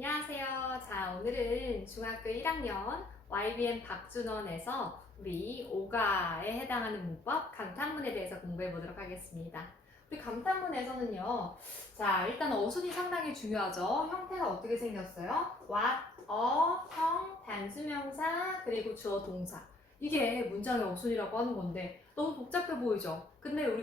안녕하세요. 자, 오늘은 중학교 1학년 YBM 박준원에서 우리 오가에 해당하는 문법 감탄문에 대해서 공부해 보도록 하겠습니다. 우리 감탄문에서는요. 자, 일단 어순이 상당히 중요하죠. 형태가 어떻게 생겼어요? what, 어, 형, 단수명사, 그리고 주어 동사. 이게 문장의 어순이라고 하는 건데 너무 복잡해 보이죠? 근데 우리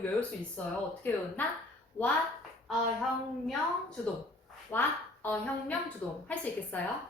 외울 수 있어요. 어떻게 외웠나? what, 어, 혁명, 주동. what, 어, 혁명, 주동. 할 수 있겠어요?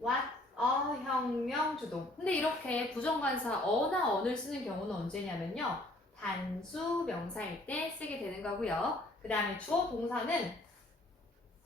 what, 어, 혁명, 주동. 근데 이렇게 부정관사 어나 언을 쓰는 경우는 언제냐면요. 단수 명사일 때 쓰게 되는 거고요. 그 다음에 주어 동사는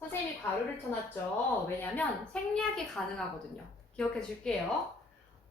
선생님이 가로를 쳐놨죠. 왜냐면 생략이 가능하거든요. 기억해 줄게요.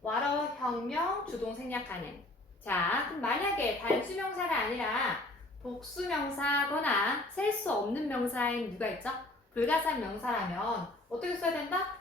와러 혁명 주동 생략하는. 자, 그럼 만약에 단수 명사가 아니라 복수 명사거나 셀 수 없는 명사인 누가 있죠? 불가산 명사라면 어떻게 써야 된다?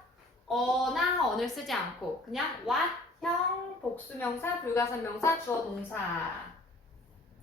어나 언을 쓰지 않고 그냥 what, 형, 복수 명사, 불가산 명사, 주어 동사.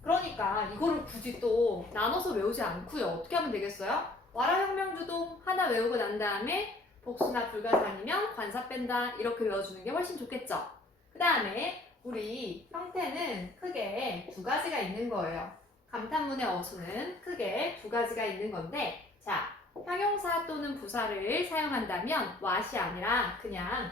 그러니까 이거를 굳이 또 나눠서 외우지 않고요. 어떻게 하면 되겠어요? 와라 혁명주동 하나 외우고 난 다음에 복수나 불가산이면 관사 뺀다 이렇게 외워주는 게 훨씬 좋겠죠. 그 다음에 우리 형태는 크게 두 가지가 있는 거예요. 감탄문의 어수는 크게 두 가지가 있는 건데 자 형용사 또는 부사를 사용한다면 what이 아니라 그냥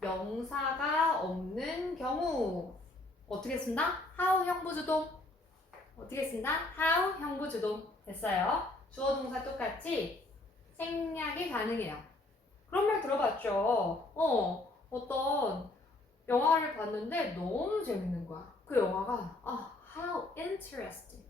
명사가 없는 경우 어떻게 쓴다? how 형부주동 어떻게 쓴다? how 형부주동 됐어요. 주어 동사 똑같이 생략이 가능해요. 그런 말 들어봤죠? 어, 어떤 영화를 봤는데 너무 재밌는 거야. 그 영화가 아, how interesting.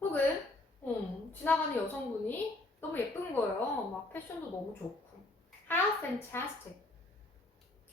혹은 음, 지나가는 여성분이 너무 예쁜 거예요. 막 패션도 너무 좋고. How fantastic.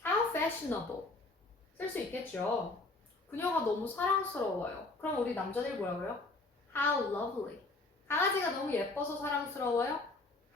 How fashionable. 쓸 수 있겠죠. 그녀가 너무 사랑스러워요. 그럼 우리 남자들이 뭐라고요? How lovely. 강아지가 너무 예뻐서 사랑스러워요.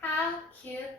How cute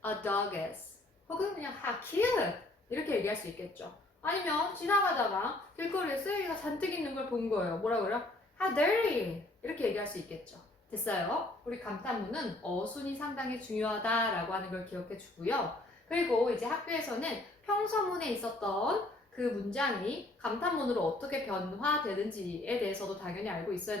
a dog is. 혹은 그냥 how cute 이렇게 얘기할 수 있겠죠. 아니면 지나가다가 길거리에 쓰레기가 잔뜩 있는 걸 본 거예요. 뭐라 그래요? How dirty 이렇게 얘기할 수 있겠죠. 됐어요. 우리 감탄문은 어순이 상당히 중요하다라고 하는 걸 기억해 주고요. 그리고 이제 학교에서는 평서문에 있었던 그 문장이 감탄문으로 어떻게 변화되는지에 대해서도 당연히 알고 있어야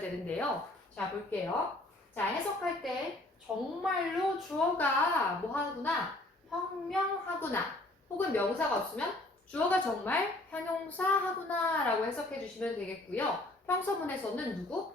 되는데요. 자, 볼게요. 자, 해석할 때 정말로 주어가 뭐 하구나, 혁명하구나, 혹은 명사가 없으면 주어가 정말 형용사 하구나 라고 해석해 주시면 되겠고요. 평서문에서는 누구?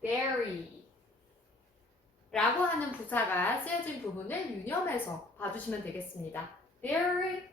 very 라고 하는 부사가 쓰여진 부분을 유념해서 봐주시면 되겠습니다. very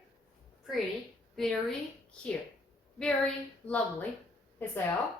pretty, very cute, very lovely 됐어요.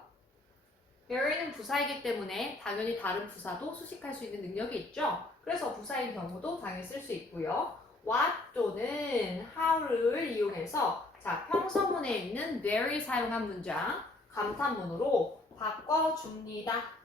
very는 부사이기 때문에 당연히 다른 부사도 수식할 수 있는 능력이 있죠. 그래서 부사인 경우도 당연히 쓸 수 있고요. what 또는 how를 이용해서 자 평서문에 있는 very 사용한 문장 감탄문으로 바꿔줍니다.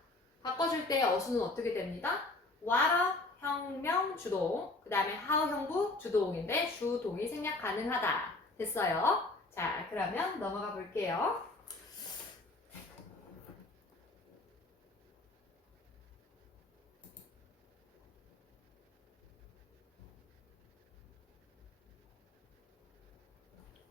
바꿔줄 때 어수는 어떻게 됩니다? What 혁명 주동 그 다음에 how 형부 주동인데 주동이 생략 가능하다 됐어요. 자 그러면 넘어가 볼게요.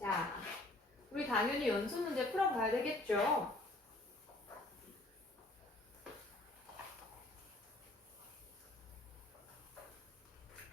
자, 우리 당연히 연습 문제 풀어봐야 되겠죠?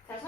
자,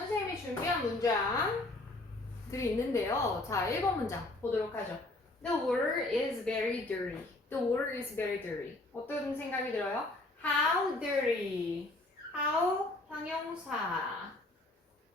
문장들이 있는데요. 자, 1번 문장 보도록 하죠. The water is very dirty. The water is very dirty. 어떤 생각이 들어요? How dirty. How 형용사.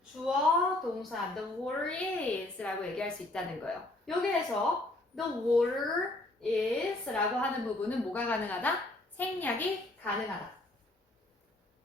주어, 동사. The water is 라고 얘기할 수 있다는 거예요. 여기에서 the water is 라고 하는 부분은 뭐가 가능하다? 생략이 가능하다.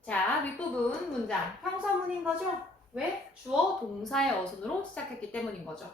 자, 윗부분 문장. 형사문인 거죠? 왜? 주어, 동사의 어순으로 시작했기 때문인 거죠.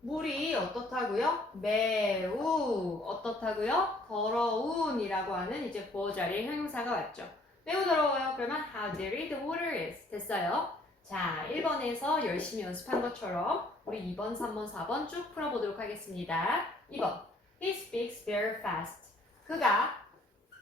물이 어떻다고요? 매우 어떻다고요? 더러운이라고 하는 이제 보어 자리에 형용사가 왔죠. 매우 더러워요. 그러면 how dirty the water is. 됐어요. 자, 1번에서 열심히 연습한 것처럼 우리 2번, 3번, 4번 쭉 풀어보도록 하겠습니다. 2번. He speaks very fast. 그가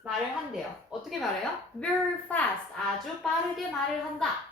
말을 한대요. 어떻게 말해요? Very fast. 아주 빠르게 말을 한다.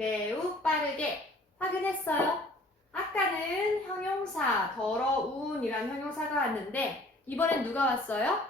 매우 빠르게 확인했어요. 아까는 형용사 더러운이란 형용사가 왔는데 이번엔 누가 왔어요?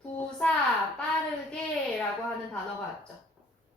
부사 빠르게라고 하는 단어가 왔죠.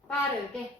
빠르게.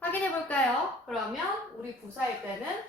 확인해 볼까요? 그러면 우리 부사일 때는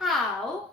how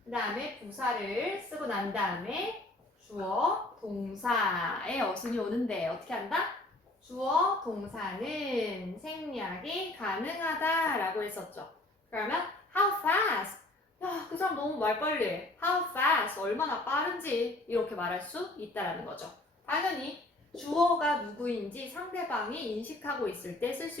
그 다음에 부사를 쓰고 난 다음에 주어 동사의 어순이 오는데 어떻게 한다? 주어 동사는 생략이 가능하다라고 했었죠. 그러면 how fast? 야, 그 사람 너무 말 빨리 해. How fast? 얼마나 빠른지 이렇게 말할 수 있다라는 거죠. 당연히 주어가 누구인지 상대방이 인식하고 있을 때 쓸 수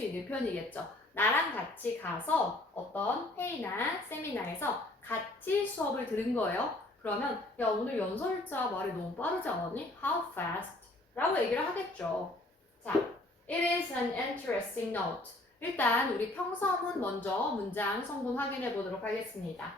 있는 표현이겠죠. 나랑 같이 가서 어떤 회의나 세미나에서 같이 수업을 들은 거예요. 그러면 야 오늘 연설자 말이 너무 빠르지 않았니? How fast? 라고 얘기를 하겠죠. 자, it is an interesting note. 일단 우리 평서문 먼저 문장 성분 확인해 보도록 하겠습니다.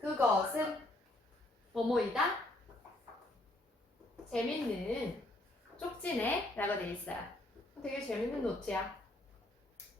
그것은 뭐뭐이다? 재밌는 쪽지네 라고 되어 있어요. 되게 재밌는 노트야.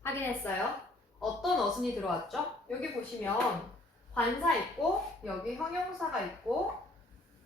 확인했어요. 어떤 어순이 들어왔죠? 여기 보시면 관사 있고 여기 형용사가 있고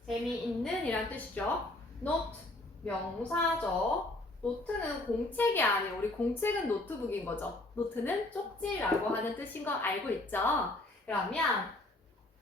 재미있는 이란 뜻이죠. note 명사죠. 노트는 공책이 아니에요. 우리 공책은 노트북인 거죠. 노트는 쪽지라고 하는 뜻인 거 알고 있죠? 그러면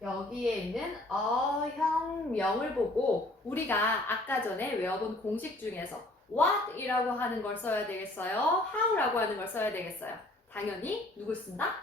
여기에 있는 어형명을 보고 우리가 아까 전에 외워본 공식 중에서 what이라고 하는 걸 써야 되겠어요? how라고 하는 걸 써야 되겠어요? 당연히 누굴 쓴다?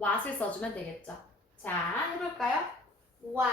what을 써주면 되겠죠. 자, 해볼까요? what,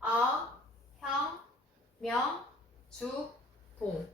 어, 형, 명, 주, 동.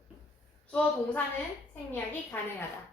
주어 동사는 생략이 가능하다.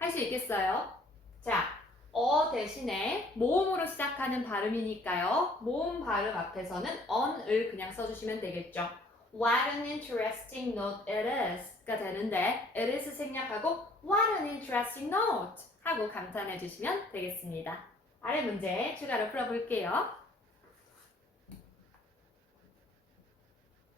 할 수 있겠어요? 자, 어 대신에 모음으로 시작하는 발음이니까요. 모음 발음 앞에서는 on을 그냥 써주시면 되겠죠. What an interesting note it is가 되는데 it is 생략하고 What an interesting note 하고 감탄해 주시면 되겠습니다. 아래 문제 추가로 풀어볼게요.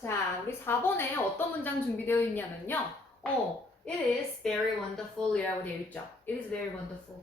자, 우리 4번에 어떤 문장 준비되어 있냐면요. 어, it is very wonderful 이라고 되어 있죠. it is very wonderful.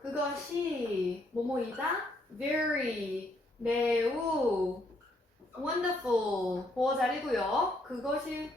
그것이 뭐뭐이다? very, 매우, wonderful, 보어 자리고요. 그것이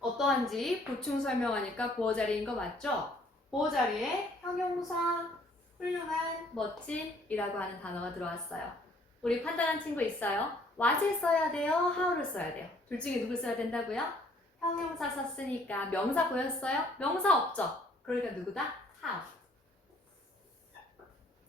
어떠한지 보충 설명하니까 보어 자리인 거 맞죠? 보어 자리에 형용사, 훌륭한, 멋진이라고 하는 단어가 들어왔어요. 우리 판단한 친구 있어요? What을 써야 돼요? how를 써야 돼요? 둘 중에 누굴 써야 된다고요? 형용사 썼으니까 명사 보였어요? 명사 없죠? 그러니까 누구다? how.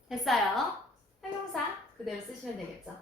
됐어요. 형용사 그대로 쓰시면 되겠죠.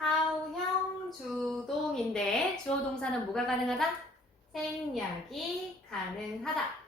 how형 주동인데 주어 동사는 뭐가 가능하다? 생략이 가능하다.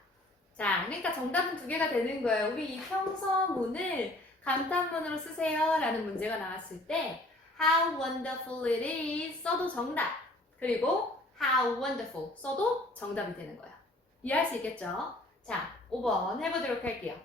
자, 그러니까 정답은 두 개가 되는 거예요. 우리 이 평서문을 감탄문으로 쓰세요 라는 문제가 나왔을 때 How wonderful it is. 써도 정답. 그리고 How wonderful. 써도 정답이 되는 거예요 이해할 수 있겠죠? 자 5번 해보도록 할게요.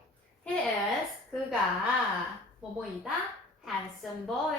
He is 그가 뭐뭐이다? handsome boy.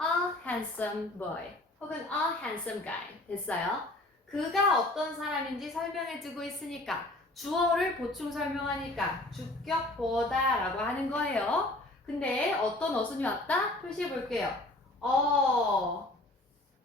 A handsome boy. 혹은 a handsome guy. 됐어요? 그가 어떤 사람인지 설명해주고 있으니까 주어를 보충 설명하니까 주격 보어다라고 하는 거예요. 근데 어떤 어순이 왔다? 표시해 볼게요. 어,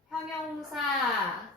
형용사,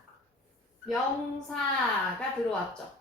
명사가 들어왔죠.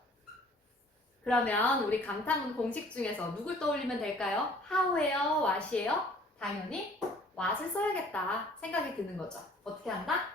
그러면 우리 감탄문 공식 중에서 누굴 떠올리면 될까요? how예요? what이에요? 당연히 what을 써야겠다 생각이 드는 거죠. 어떻게 한다?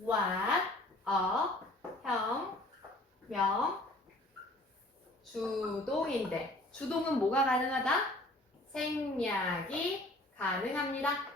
what, a, 형, 명, 주동인데 주동은 뭐가 가능하다? 생략이 가능합니다.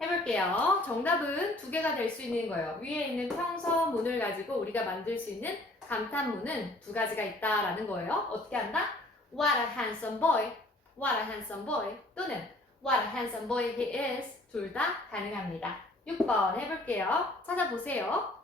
해볼게요. 정답은 두 개가 될 수 있는 거예요. 위에 있는 평서문을 가지고 우리가 만들 수 있는 감탄문은 두 가지가 있다라는 거예요. 어떻게 한다? What a handsome boy. What a handsome boy. 또는 What a handsome boy he is. 둘 다 가능합니다. 6번 해볼게요. 찾아보세요.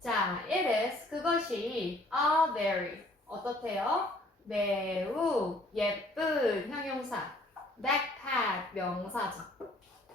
자, it is 그것이 a very 어떻대요? 매우 예쁜 형용사. backpack 명사죠.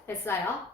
됐어요?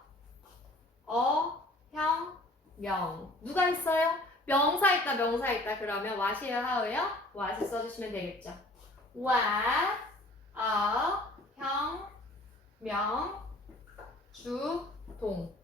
어, 형, 명. 누가 있어요? 명사 있다, 명사 있다. 그러면 what이에요, how예요? what을 써주시면 되겠죠. what, 어, 형, 명, 주, 동.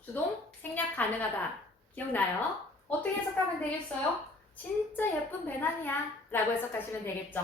주동, 생략 가능하다. 기억나요? 어떻게 해석하면 되겠어요? 진짜 예쁜 배낭이야. 라고 해석하시면 되겠죠.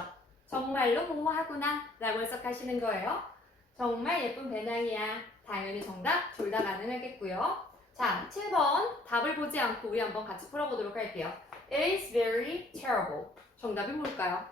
정말로 뭐뭐하구나. 라고 해석하시는 거예요. 정말 예쁜 배낭이야. 당연히 정답 둘 다 가능하겠고요. 자, 7번 답을 보지 않고 우리 한번 같이 풀어보도록 할게요. It is very terrible. 정답이 뭘까요?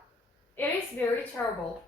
It is very terrible.